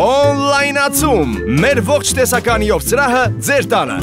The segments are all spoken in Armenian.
Օնլայնացում։ Մեր ողջ տեսականիով սրահը ձեր տանը։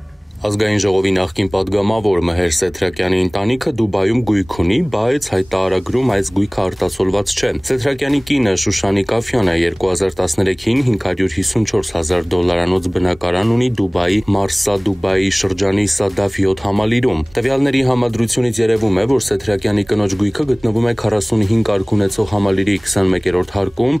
Ազգային ժողովի նախկին падգամավոր Մհեր Սեթրակյանի ընտանիքը Դուբայում գույք ունի, բայց հայտարարագրում այս գույքը արտացոլված չէ։ Սեթրակյանի կինը Շուշանի Կաֆյանը 2013-ին 554000 դոլարանոց բնակարան ունի Դուբայի Մարսա Դուբայի շրջանի Սադաֆ 7 համալիրում։ Տվյալների համադրությունից երևում է, որ Սեթրակյանի կնոջ գույքը գտնվում է 45 արկ ունեցող համալիրի 21-րդ հարկում,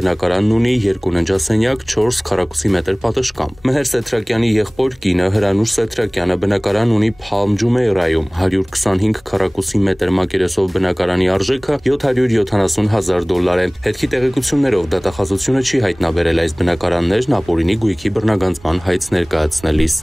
բնակարանն ունի 2 ննջասենյակ, 4 քառակուսի մետր պատշգամբ։ Մհեր Սեթրակյանի եղբոր կինը Հրանուշ Սեթրակյանը Սարգսյանը բնակարան ունի Palm Jumeirah-ում 125 քառակուսի մետր մակերեսով բնակարանի արժեքը 770 հազար դոլար է։ Հետքի տեղեկություններով դատախազությունը չի հայտնաբերել այս բնակարաններն ապօրինի գույքի բռնագանձման հայց ներկայացնելիս։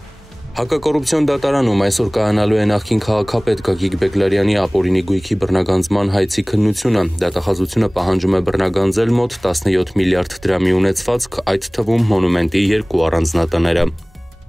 Հակակոռուպցիոն դատարանում այսօր կայանալու է նախկին քաղաքապետ Գագիկ Բեկլարյանի ապօրինի գույքի բռնագանձման հայցի քննությունը։ Դատախազությունը պահանջում է բռնագանձել մոտ 17 միլիարդ դրամի ունեցվածք, այդ թվում մոնումենտի երկու առանձնատները։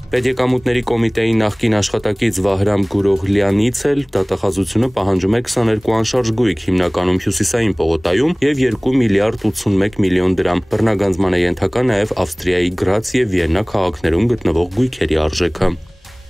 Պետեկամուտների կոմիտեի նախկին աշխատակից Վահրամ Գուրողլյանից էլ դատախազությունը պահանջում է 22 անշարժ գույք, հիմնականում Հյուսիսային պողոտայում եւ 2 միլիարդ 81 միլիոն դրամ։ Բռնագանձման է ենթակա նաեւ Ավստրիայի Գրաց եւ Վիեննա քաղաքներում գտնվող գույքերի արժեքը։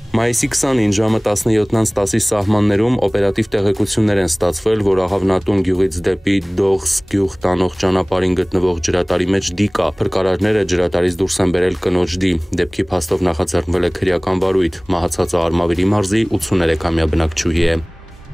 Մայիսի 20-ին ժամը 17-10-ի սահմաններում օպերատիվ տեղեկություններ են ստացվել, որ Աղավնատուն գյուղից դեպի Դողս գյուղ տանող ճանապարհին գտնվող ջրատարի մեջ դի կա։ Փրկարարները ջրատարից դուրս են բերել կնոջ դի։ Դեպքի փաստով նախաձեռնվել է քրեական վարույթ։ Մահացածը Արմավիրի մարզի 83-ամյա բնակչուհի է։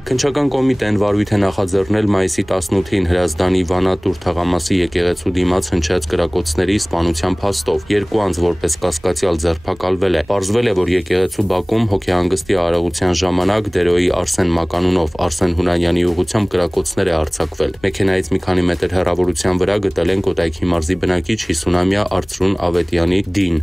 Քնչական կոմիտեն վարույթ է նախաձեռնել մայիսի 18-ին Հրազդանի Վանատուր թաղամասի եկեղեցու դիմաց հնչած կրակոցների սպանության փաստով երկու անձ որպես կասկածյալ ձերբակալվել է։ Պարզվել է, որ եկեղեցու բակում հոգեհանգստի արարողության ժամանակ Դերոյի Արսեն Մականունով Արսեն Հունանյանի ուղությամբ կրակոցներ է արձակվել։ Մեքենայից մի քանի մետր հեռավորության վրա գտել են Կոտայքի մարզի բնակիչ 50-ամյա Արծրուն Ավետյանի Դին։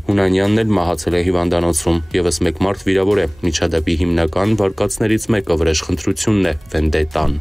Հունանյանն էլ մահացել է հիվանդանոցում։ Եվս մեկ մարդ վիրավոր է։ Միջադեպի հիմնական վարկածներից մեկը վրեժխնդրություն աջակցությունն է Վենդետան։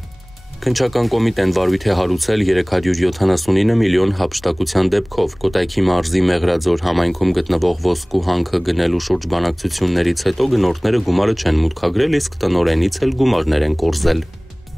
Քնչական կոմիտեն վարույթ է հարուցել 379 միլիոն հապշտակության դեպքով Կոտայքի մարզի Մեղրաձոր համայնքում գտնվող ոսկու հանքը գնելու շուրջ բանակցություններից հետո գնորդները գումարը չեն մուտքագրել, իսկ տնորենից էլ գումարներ են կորզել։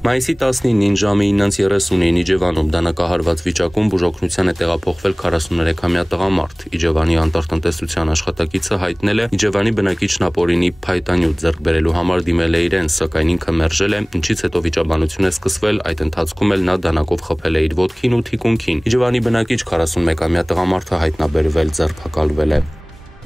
Մայիսի 19-ին ժամը 9:39-ին Իջևանում դանակահարված վիճակում բուժօգնության է տեղափոխվել 43-ամյա տղամարդ։ Իջևանի անտարտնտեսության աշխատակիցը հայտնել է Իջևանի բնակիչն ապօրինի փայտանյութ ձեռք բերելու համար դիմել է իրեն, սակայն ինքը մերժել է, ինչից հետո վիճաբանություն է սկսվել, այդ ընթացքում էլ նա դանակով խփել է իր ոտքին ու թիկունքին։ Իջևանի բնակիչ 41-ամյա տղամարդը հայտնաբերվել ձերբակալվել է։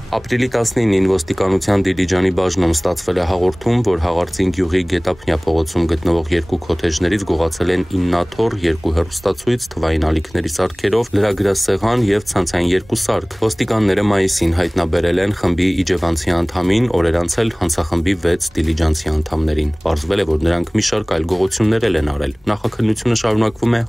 Ապրիլի 19-ին ոստիկանության Դիլիջանի բաժնում ստացվել է հաղորդում, որ Հաղարծին գյուղի Գետափնյա փողոցում գտնվող երկու քոթեջներից գողացել են 9 աթոռ, երկու հերոստացույց, թվային ալիքների սարքերով, լրագրասեղան եւ ցանցային երկու սարք։ Ոստիկանները մայիսին հայտնաբերել են խմբի իջևանցի անդամին, օրեր անց էլ հանցախմբի 6 դիլիջանցի անդամներին։ Պարզվել է, որ նրանք մի շարք այլ գողություններ են արել։ Նախաքննությունը շարունակվում է,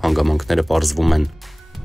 հանգամանքները պարզվում են։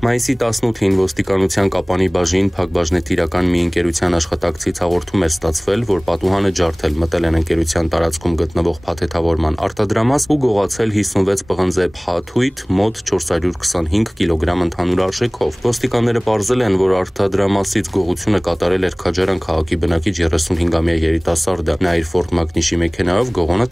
Մայիսի 18-ին ոստիկանության Կապանի բաժին Փակբաժնետիրական մի ընկերության աշխատակցից հաղորդում էր ստացվել, որ պատուհանը ջարդել մտել են ընկերության տարածքում գտնվող փաթեթավորման արտադրամաս ու գողացել 56 պղնձե փաթույթ մոտ 425 կիլոգրամ ընդհանուր արժեքով։ Ոստիկանները ողջել են, որ արտադրամասից գողությունը կատարել էր Քաջարան քաղաքի բնակիչ 35-ամյա երիտասարդը։ Նա իր Ford Magnus-ի մեքենայով գողոնը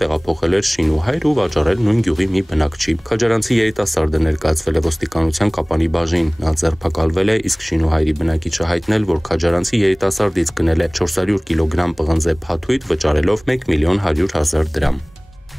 տեղափոխել էր Շինուհայր ու վաճառել նույն գյուղի մի բնակչի։ Քաջարանցի երիտասարդը ներկայացվել է ոստիկանության Կապանի բաժին Շուշին։ Նա ձերբակալվել է, իսկ Շինուհայրի բնակիչը հայտնել, որ Քաջարանցի երիտասարդից գնել է 400 կիլոգրամ պղնձե փաթույթ, վճարելով 1 միլիոն 100 հազար դրամ։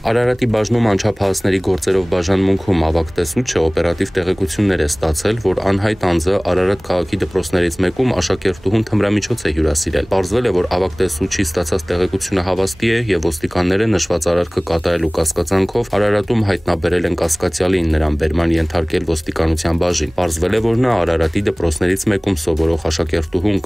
Արարատի բաժնում անչափահասների գործերով բաժանմունքում ավակ տեսուչը օպերատիվ տեղեկություններ է ստացել, որ անհայտ անձը Արարատ քաղաքի դպրոցներից մեկում աշակերտուհուն թմրամիջոց է հյուրասիրել։ Պարզվել է, որ ավակ տեսուչի ստացած տեղեկությունը հավաստի է եւ ոստիկանները նշված արարքը կատարելու կասկածանքով Արարատում հայտնաբերել են կասկածյալին նրան բերման ենթարկել ոստիկանության բաժին։ Պարզվել է, որ նա Արարատի դպրոցներից մեկում սովորող աշակերտուհուն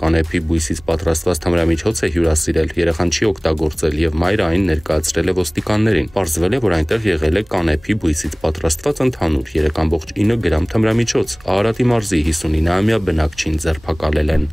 կանեփի բույսից պատրաստված թմրամիջոց է հյուրասիրել։ Երեխան չի օգտագործել եւ մայրը այն ներկայացրել է ոստիկաններին Պարզվել է, որ այնտեղ եղել է կանեփի բույսից պատրաստված ընդհանուր 3.9 գրամ թմրամիջոց։ Արարատի մարզի 59-ամյա բնակչին ձերբակալել են։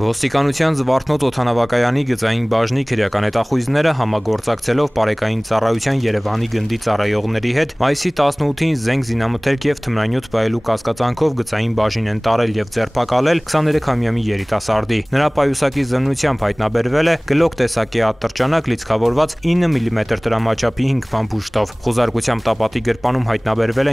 Ոստիկանության Զվարթնոց օթանավակայանի գծային բաժնի քրեական հետախույզները համագործակցելով Պարեկային ծառայության Երևանի գնդի ծառայողների հետ մայիսի 18-ին զենք զինամթերք եւ թմրանյութ բայելու կասկածանքով գծային բաժին են տարել եւ ձերբակալել 23-ամյա մի երիտասարդի։ Նրա պայուսակի զննությամբ հայտնաբերվել է գլոկ տեսակի ատրճանակ լիցքավորված 9 մմ տրամաչափի 5 բամբուշտով։ Խոզարկությամբ տապատի գրպանում հայտնաբերվել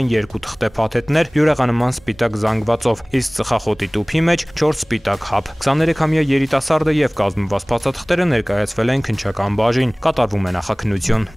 են երկու թղթե փաթեթներ յուրեղանման սպիտակ զանգվածով, իսկ ծխախոտի տուփի մեջ 4 սպիտակ հապ։ 23-ամյա երիտասարդը եւ կազմված փաստաթղթերը ներկայացվել են քնչական բաժին։ Կատարվում է նախաքննություն։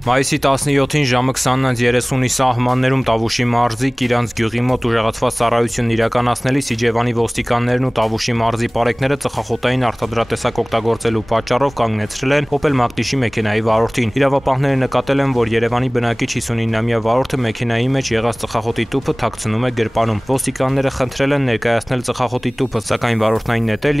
Մայիսի 17-ին ժամը 20:30-ի սահմաններում Տավուշի մարզի Կիրանց գյուղի մոտ ուժեղացված ծառայությունն իրականացնելիս Իջևանի ոստիկաններն ու Տավուշի մարզի պարեկները ծխախոտային արտադրատեսակ օգտագործելու պատճառով կանգնեցրել են Opel Մակտիշի մեքենայի վարորդին։ Իրավապահները նկատել են, որ Երևանի բնակիչ 59-ամյա վարորդը մեքենայի մեջ եղած ծխախոտի տուփը թաքցնում է գրպանում։ Ոստիկանները խնդրել են ներկայացնել ծխախոտի տուփը, սակայն վարորդն այն նետել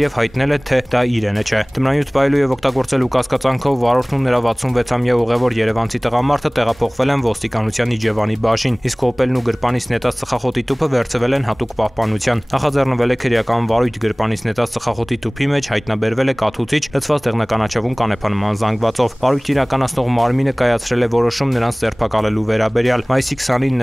եւ հայտնել է, թե դա իրենը չէ։ Տնայուց բայելու եւ օգտագործելու կասկածանքով վարորդն ու նրա 66-ամյա ուղևոր Երևան Իրանցի տղամարդը տեղափոխվել են ոստիկանության Իջևանի բաշին, իսկ Օպելն ու գրպանից նետած ծխախոտի տուփը վերցվել են հատուկ պահպանության։ Նախաձեռնվել է քրեական վարույթ գրպանից նետած ծխախոտի տուփի մեջ հայտնաբերվել է կաթուցիչ լցված տեղնականաչավուն կանեփանման զանգվածով։ Վարույթ իրականացնող մարմինը կայացրել է որոշում նրանց ձերբակալելու վերաբերյալ։ Մայիսի 20-ին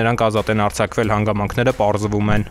նրանք ազատ են արձակվել, հանգամանքները պարզվում են։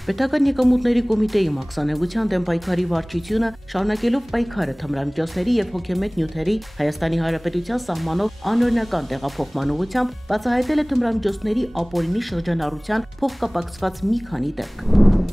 Պետական եկամուտների կոմիտեի մաքսանեգության դեմ պայքարի վարչությունը շարունակելով պայքարը թմրամիջոցների եւ հոգեմետ նյութերի Հայաստանի Հանրապետության սահմանով անօրինական տեղափոխման ուղղությամբ բացահայտել է թմրամիջոցների ապօրինի շրջանառության փոխկապակցված մի քանի դեպք։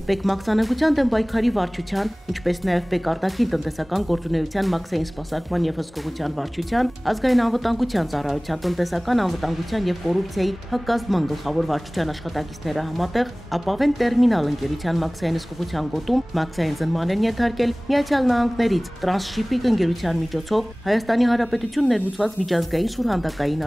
Պեկ մաքսանեգության դեմ պայքարի վարչության, ինչպես նաև Պեկ արտաքին տնտեսական գործունեության մաքսային սպասարկման եւ հսկողության վարչության, ազգային անվտանգության ծառայության տնտեսական անվտանգության եւ կոռուպցիայի հակազդման գլխավոր վարչության աշխատակիցները համատեղ ապավեն տերմինալ ընկերության մաքսային հսկողության գոտում մաքսային զնման են ենթարկել Միացյալ Նահանգներից Տրանսշիպինգ ընկերության միջոցով Հայաստանի Հանրապետություն ներմուծված միջազգային սուրհանդակային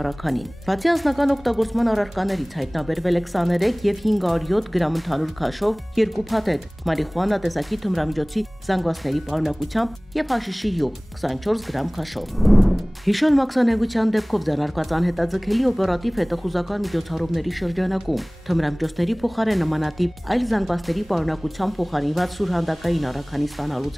առաքանին։ Բացի անձնական օգտագործման առարկաներից հայտնաբերվել է 23 եւ 507 գրամ ընդհանուր քաշով, երկու փաթեթ, մարիխուանա տեսակի թմրամիջոցի զանգվածների պարունակությամբ եւ հաշիշի յուղ 24 գրամ քաշով։ Հիշոն մաքսանեգության դեպքով ձեռնարկված անհետաձգելի օպերատիվ հետախուզական միջոցառումների շրջանակում թմրամիջոցների փոխարեն նմանատիպ այլ զանգվածների պարունակությամբ փոխարինված սուրհանդակային առաքանի ստանալուց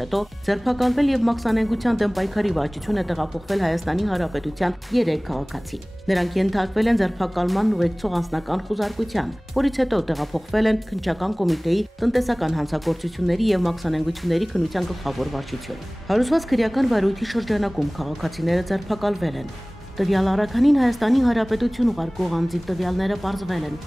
հետո ձերբակալվել եւ մաքսանեգության դեմ պայքարի վարչություն է տեղափոխվել Հայաստանի Հանրապետության 3 քաղաքացի։ Նրանք ենթարկվել են ձերբակալման ուղեկցող անձնական խուզարկության, որից հետո տեղափոխվել են քնչական կոմիտեի տնտեսական հանցագործությունների եւ մաքսանենգությունների քննության գլխավոր վարչություն։ Հարուսված քրեական վարույթի շրջանակում քաղաքացիները ձերբակալվել են։ Տվյալ առականին Հայաստանի Հանրապետություն ուղարկող անձի տվյալները բարձվել են։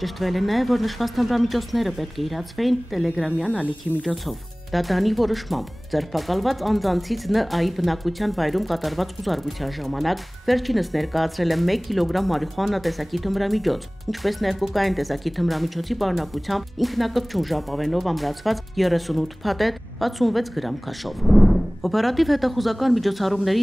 Ճշտվել է նաև, որ նշված թմրամիջոցները պետք է իրացվեին տելեգրամյան ալիքի միջոցով։ Դատանի որոշմամբ ձերբակալված անձանցից ՆԱ-ի բնակության վայրում կատարված խուզարկության ժամանակ վերջինս ներկայացրել է 1 կիլոգրամ մարիխուանա տեսակի թմրամիջոց, ինչպես նաև կոկային տեսակի թմրամիջոցի պարունակությամբ ինքնակպչուն ժապավենով ամրացված 38 փաթեթ 66 գրամ քաշով։ Օպերատիվ հետախուզական միջոցառումների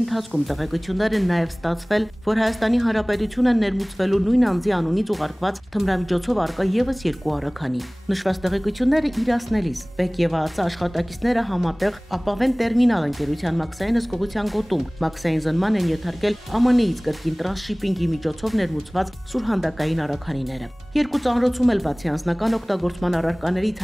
ընթացքում տեղեկություններ են նաև ստացվել, որ Հայաստանի Հանրապետությունը ներմուծվելու նույն անձի անունից ուղարկված թմրամիջոցով արկա եւս երկու առաքանի։ Նշված տեղեկությունները իրացնելիս ՊԵԿ եւ ԱԱՑ աշխատակիցները համատեղ ապավեն տերմինալ ընկերության մաքսային հսկողության գոտում մաքսային զնման են եթարկել ԱՄՆ-ից կրկին տրանսշիպինգի միջոցով ներմուծված սուրհանդակային առաքանիները։ Երկու ծանրոցում էլ բացի անձնական օգտագործման առարկաներից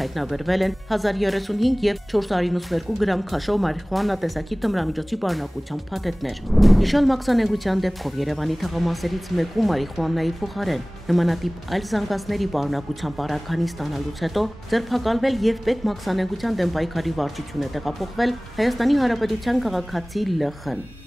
հայտնաբերվել են 1035 եւ 492 գրամ քաշով մարիխուանա տեսակի թմրամիջոցի պարունակությամբ փաթեթներ։ Հիշալ մաքսանեգության դեպքով Երևանի թաղամասերից մեկում մարիխուանայի փոխարեն նմանատիպ այլ զանգվածների պարունակությամբ առաքանի ստանալուց հետո ձերբակալվել եւ պետ մաքսանեգության դեմ պայքարի վարչություն է տեղափոխվել Հայաստանի Հանրապետության քաղաքացի ԼԽ-ն։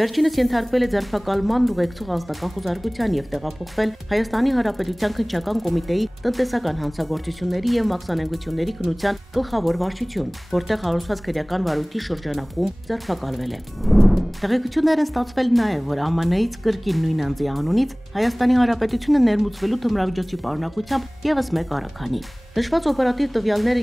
Վերջինս ենթարկվել է ձերբակալման ուղեկցող անձնական խոզարկության եւ տեղափոխվել Հայաստանի Հանրապետության քնչական կոմիտեի տնտեսական հանցագործությունների եւ մաքսանենգությունների քննության գլխավոր վարչություն, որտեղ հարուսված քրեական վարույթի շրջանակում ձերբակալվել է։ Տեղեկություններ են ստացվել նաև, որ ԱՄՆ-ից կրկին նույն անձի անունից Հայաստանի Հանրապետությունը ներմուծվելու թմրավիճոցի պարունակությամբ եւս մեկ առաքանի։ Նշված օպերատիվ տվյալները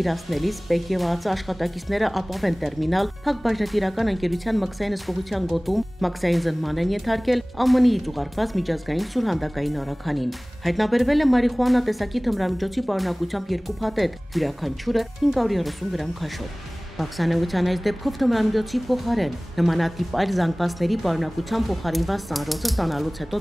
իրացնելիս ՊԵԿ եւ ԱԱՑ աշխատակիցները ապավեն տերմինալ Փակ բաժնետիրական ընկերության մաքսային հսկողության գոտում մաքսային զնման են ենթարկել ԱՄՆ-ից ուղարկված միջազգային սուրհանդակային առաքանին։ Հայտնաբերվել է մարիխուանա տեսակի թմրամիջոցի պարունակությամբ երկու փաթեթ, յուրաքանչյուրը 530 գրամ քաշով։ Վաքսանեության այս դեպքով թմրամիջոցի փոխարեն նմանատիպ այլ զանգվածների պարունակության փոխարինված սանրոցը ստանալուց հետո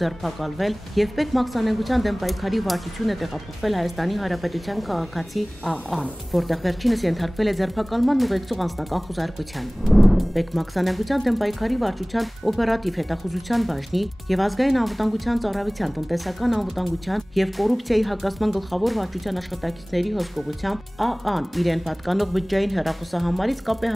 ձերբակալվել եւ Պետ Մաքսանեության դեմ պայքարի վարչությունը տեղափոխվել Հայաստանի Հանրապետության քաղաքացի ԱԱ-ն, որտեղ վերջինս ենթարկվել է ձերբակալման ուղեկցող անձնական խուզարկության։ Պետ Մաքսանեության դեմ պայքարի վարչության օպերատիվ հետախուզության բաժնի եւ ազգային անվտանգության ծառայության տնտեսական անվտանգության եւ կոռուպցիայի հակասման գլխավոր վարչության աշխատակիցների հոսքողությամբ ԱԱ-ն իրեն պատկանող բջջային հեռախոսահամարից կապ է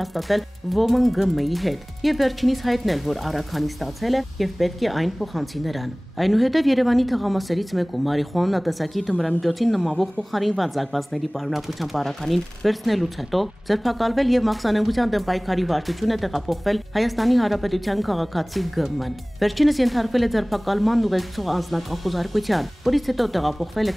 հաստատել GM-ի հետ եւ վերջինիս հայտնել, որ առաքանի ստացել է եւ պետք է այն փոխանցի նրան։ Այնուհետև Երևանի թղամասերից մեկում մարիխուանա տեսակի թմրամիջոցին նմավող փոխարինված զանգվածների պարունակության պարականին վերցնելուց հետո ձերբակալվել եւ մաքսանենգության դեմ պայքարի վարչությունը տեղափոխվել Հայաստանի Հանրապետության քաղաքացի ԳՄ-ն։ Վերջինս ենթարկվել է ձերբակալման ուղեկցող անձնական խոզարկության, որից հետո տեղափոխվել է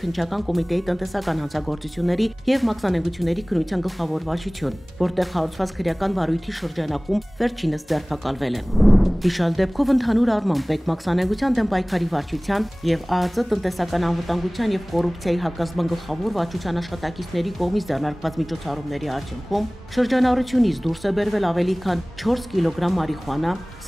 քննչական կոմիտեի տնտեսական հանցագործությունների եւ մաքսանենգությունների քննության գլխավոր վարչություն, որտեղ հարուցված քրեական վարույթի շրջանակում վերջինս ձերբակալվել է։ Հիշալ դեպքով ընդհանուր առմամբ Բեկ մաքսանենգության դեմ պայքարի վարչության եւ ԱԱԾ տնտեսական անվտանգության եւ կոռուպցիայի հակազդման գլխավոր վարչության աշխատակիցների կողմից ձեռնարկված միջոցառումների արդյունքում շրջանառությունից դուրս է բերվել ավելի քան 4 կիլոգրամ մարիխուանա,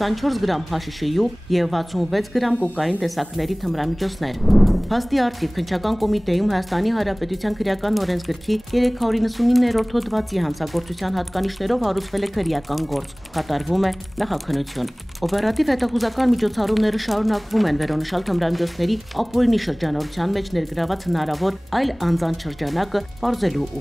24 գրամ հաշիշիու եւ 66 գրամ կոկային տեսակների թմրամիջոցներ։ Փաստի արդիվ քնչական կոմիտեում Հայաստանի Հանրապետության քրեական օրենսգրքի 399-րդ հոդվածի հանցագործության հատկանիշներով հարուցվել է քրեական գործ։ Կատարվում է նախաքննություն։ Օպերատիվ հետախուզական միջոցառումները շարունակվում են վերոնշալ թմրամիջոցների ապօրինի շրջանառության մեջ ներգրաված հնարավոր այլ անձանց շրջանակը բարձելու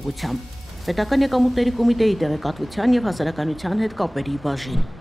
ուղղությամբ։ Պետական եկամուտների կոմիտեի տեղեկատվության եւ հասարակայնության հետ կապերի բաժին։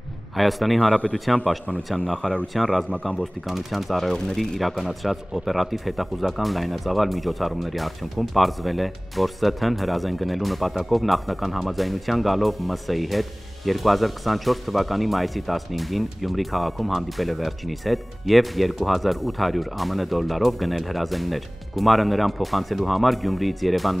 Հայաստանի Հանրապետության Պաշտպանության նախարարության ռազմական ոստիկանության ծառայողների իրականացրած օպերատիվ հետախուզական լայնածավալ միջոցառումների արդյունքում ողջվել է, որ ՍԹ-ն հրազեն գնելու նպատակով նախնական համաձայնության գալով ՄՍ-ի հետ 2024 թվականի մայիսի 15-ին Գյումրի քաղաքում հանդիպել է վերջինիս հետ եւ 2800 ԱՄՆ դոլարով գնել հրազեններ։ Գումարը նրան փոխանցելու համար Գյումրիից Երևան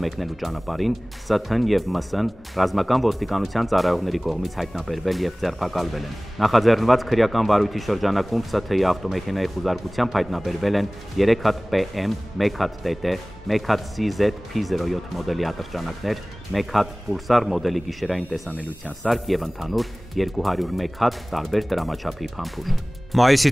մեկնելու ճանապարհին ՍԹ-ն եւ ՄՍ-ն ռազմական ոստիկանության ծառայողների կողմից հայտնաբերվել եւ ձերբակալվել են։ Նախաձեռնված քրեական վարույթի շրջանակում ՍԹ-ի ավտոմեքենայի խուզարկությամբ հայտնաբերվել են 3 հատ PM, 1 հատ ՏՏ, 1 հատ CZ P07 մոդելի ատրճանակներ, 1 հատ Pulsar մոդելի գիշերային տեսանելիության սարք եւ ընդհանուր 201 հատ տարբեր տրամաչափի փամփուշտ։ Մայիսի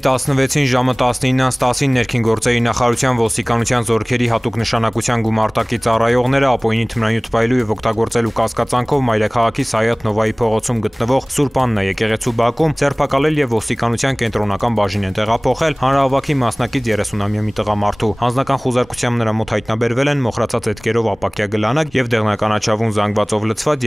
16-ին ժամը 19-ից 10-ին ներքին գործերի նախարարության ոստիկանության զորքերի հատուկ նշանակության գումարտակի ծառայողները ապօրինի թմրանյութ պայելու եւ օգտագործելու կասկածանքով մայրաքաղաքի Սայաթ Նովայի փողոցում գտնվող Սուրբ Աննա եկեղեցու բակում ձերբակալել եւ ոստիկանության կենտրոնական բաժին են տեղափոխել հանրահավաքի մասնակից 30-ամյա մի տղամարդու։ Հանձնական խոզարկությամբ նրա մոտ հայտնաբերվել են մոխրացած հետքերով ապակյա գլանակ եւ դեղնականաչավուն զանգվածով լցված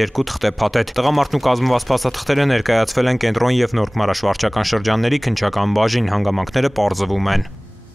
երկու թղթե փաթեթ։ Տղամարդու կազմված փաստաթղթերը ներկայացվել են կենտրոն եւ Նորք մարաշվարչական շրջանների քնչական բաժին հանգամանքները պարզվում են։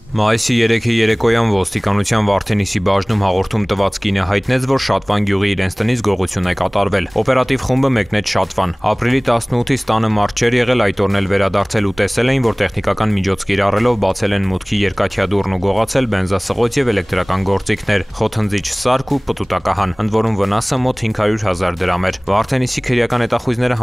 Մայիսի 3-ի երեկոյան ոստիկանության Վարդենիսի բաժնում հաղորդում տված կինը հայտնեց, որ Շատվան գյուղի իրենց տնից գողություն է կատարվել։ Օպերատիվ խումբը մեկնեց Շատվան։ Ապրիլի 18-ից տանը մարդ չէր եղել, այդ օրն էլ վերադարձել ու տեսել էին, որ տեխնիկական միջոց կիրառելով բացել են մուտքի երկաթյա դուռն ու գողացել բենզասղոց եւ էլեկտրական գործիքներ, խոթնձիչ սարք ու պտուտակահան, ընդ որում վնասը մոտ 500 հազար դրամ էր։ Վարդենիսի քրեական հետախույզները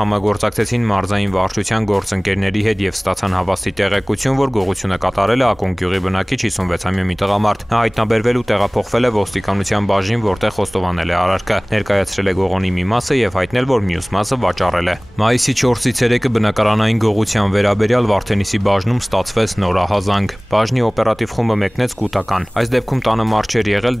համագործակցեցին մարզային վարչության գործընկերների հետ եւ ստացան հավաստի տեղեկություն, որ գողությունը կատարել է Ակոն գյուղի բնակիչ 56-ամյա մի տղամարդ։ Նա հայտնաբերվել ու տեղափոխվել է ոստիկանության բաժին, որտեղ խոստովանել է արարքը, ներկայացրել է գողոնի մի մասը եւ հայտնել, որ մյուս մասը վաճառել է։ Մայիսի 4-ից 3-ը բնակարանային գողության վերաբերյալ Վարդենիսի բաժնում ստացվեց նորահազանգ։ Բաժնի օպերատիվ խումբը մեկնեց Կուտական։ Այս դեպքում տանը մարդ չէր եղել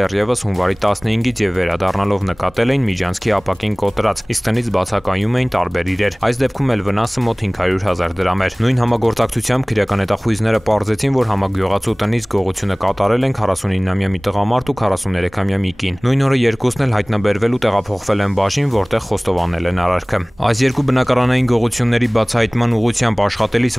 դեռևս հունվարի 15-ից եւ վերադառնալով նկատել էին Միջանցքի ապակին կոտրած, իսկ տնից բացակայում էին տարբեր իրեր։ Այս դեպքում էլ վնասը մոտ 500 հազար դրամ էր։ Նույն համագործակցությամբ քրեական հետախույզները ողջեցին, որ համագյուղացու տնից գողությունը կատարել են 49-ամյա մի տղամարդ ու 43-ամյա մի կին։ Նույն օրը երկուսն էլ հայտնաբերվել ու տեղափոխվել են բաժին, որտեղ խոստովանել են արարքը։ Այս երկու բնակարանային գողությունների բացահայտման ուղղությամբ աշխատելիս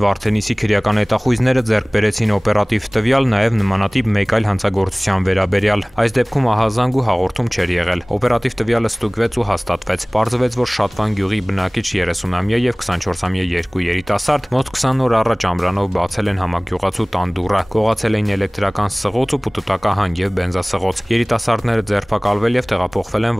Վարդենիսի քրեական հետախույզները ձեռք բերեցին օպերատիվ տվյալ, նաև նմանատիպ մեկ այլ հանցագործության վերաբերյալ։ Այս դեպքում ահազանգ ու հաղորդում չէր եղել։ Օպերատիվ տվյալը ստուգվեց ու հաստատվեց։ Պարզվեց, որ Շատվան գյուղի բնակիչ 30-ամյա եւ 24-ամյա երկու երիտասարդ մոտ 20 օր առաջ ամրանով բացել են համագյուղացու տան դուռը։ Գողացել ստացել էին էլեկտրական սղոց ու պուտուտակահան եւ բենզասղոց։ Երիտասարդները ձերբակալվել եւ տեղափոխվել են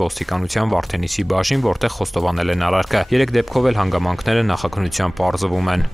ոստիկանության Վարդենիսի բաժին, որտեղ խոստովանել են արարքը։ Երեք դեպքով էլ հանգամանքները նախաքննության պարզվում են։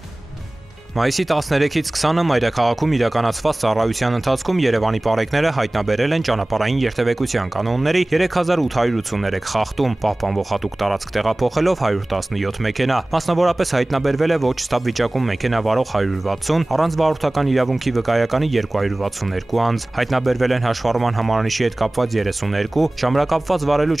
Մայիսի 13-ից 20-ը Մայրաքաղաքում իրականացված ծառայության ընթացքում Երևանի պարեկները հայտնաբերել են ճանապարհային երթևեկության կանոնների 3883 խախտում, պահպանվող հատուկ տարածք տեղափոխելով 117 մեքենա։ Մասնավորապես հայտնաբերվել է ոչ ստապ վիճակում մեքենա վարող 160, առանց վարորդական իրավունքի վկայականի 262 անձ։ Հայտնաբերվել են հաշվառման համարանիշի հետ կապված 32, ժամանակապված վարելու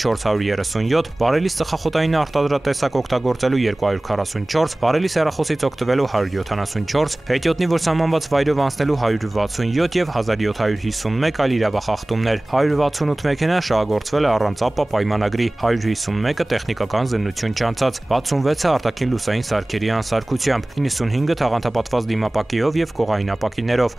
437, վարելիս ծխախոտային արտադրատեսակ օգտագործելու 244, վարելիս հեռախոսից օգտվելու 174 174, հետիոտնի, որ սահմանված վայրով անցնելու 167 եւ 1751 այլ իրավախախտումներ։ 168 մեքենա շահագործվել է առանց ԱՊԱ պայմանագրի, 151-ը տեխնիկական զննություն չանցած, 66-ը արտաքին լուսային սարքերի անսարքությամբ, 95-ը թաղանթապատված դիմապակիով եւ կողային ապակիներով։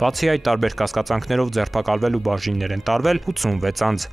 Բացի այդ տարբեր կասկածանքներով ձերբակալվել ու բաժիններ են տարվել 86 անձ։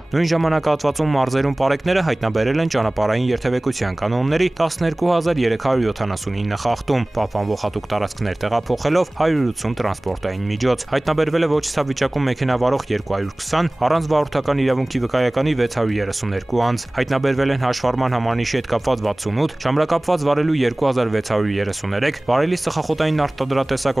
Նույն ժամանակահատվածում մարզերում պարեկները հայտնաբերել են ճանապարհային երթևեկության կանոնների 12379 խախտում, պահպանվող հատուկ տարածքներ տեղափոխելով 180 տրանսպորտային միջոց։ Հայտնաբերվել է ոչ ցավ վիճակում մեքենա վարող 220, առանց վարորդական իրավունքի վկայականի 632 անձ։ Հայտնաբերվել են հաշվառման համանիշի հետ կապված 68, ժամանակապված վարելու 2633, վարելիս ծխախոտային արտադրատեսակ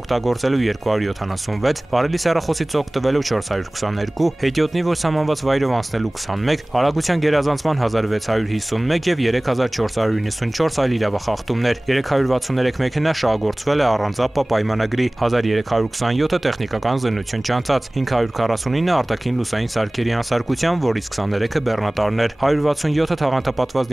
օգտագործելու 276, վարելիս հեռախոսից օգտվելու 422, հետիոտնի, որ սահմանված վայրով անցնելու 21, արագության գերազանցման 1651 եւ 3494 այլ իրավախախտումներ։ 363 մեքենա շահագործվել է առանց ԱՊԱ պայմանագրի, 1327-ը տեխնիկական զննություն չանցած, 549-ը արտաքին լուսային սարքերի անսարքությամբ, որից 23-ը բեռնատարներ, 167-ը թաղանթապատված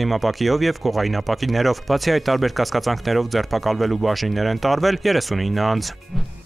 դիմապակիով եւ կողային ապակիներով։ Բացի այդ տարբեր կասկածանքներով ձերբակալվելու բաժիններ են տարվել 39 անձ։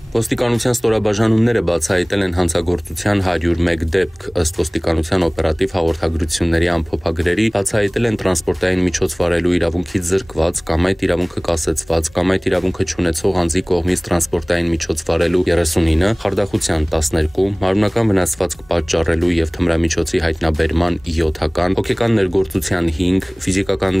Ոստիկանության ստորաբաժանումները բացահայտել են հանցագործության 101 դեպք, ըստ ոստիկանության օպերատիվ հաղորդագրությունների ամփոփագրերի, բացահայտել են տրանսպորտային միջոց վարելու իրավունքից զրկված կամ այդ իրավունքը կասեցված կամ այդ իրավունքը չունեցող անձի կողմից տրանսպորտային միջոց վարելու 39, խարդախության 12, մարմնական վնասվածք պատճառելու եւ թմրամիջոցի հայտնաբերման 7-ական, հոգեկան ներգործության 5, ֆիզիկական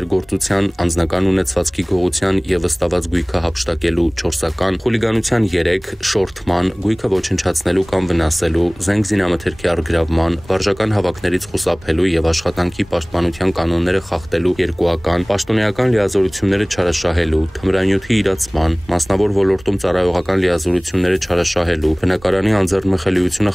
ներգործության, անձնական ունեցվածքի գողության եւ վստահված գույքը հապշտակելու 4-ական, խուլիգանության 3, շորթման, գույքը ոչնչացնելու կամ վնասելու, զենք զինամթերքի առգրավման, վարժական հավաքներից խուսափելու եւ աշխատանքի պաշտպանության կանոնները խախտելու երկուական, պաշտոնեական լիազորությունները չարաշահելու, թմրանյութի իրացման, մասնավոր ոլորտում ծառայողական լիազորությունները չարաշահելու, բնակարանի անձեռնմխելիությունը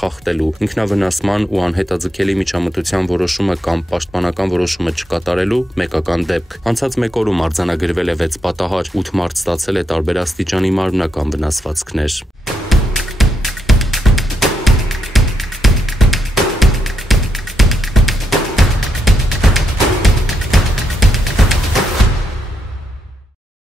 խախտելու, ինքնավնասման ու անհետաձգելի միջամտության որոշումը կամ պաշտպանական որոշումը չկատարելու մեկական դեպք։ Անցած 1 օրում արձանագրվել է 6 պատահար, 8 մարդ ստացել է տարբեր աստիճանի մարմնական վնասվածքներ։ news.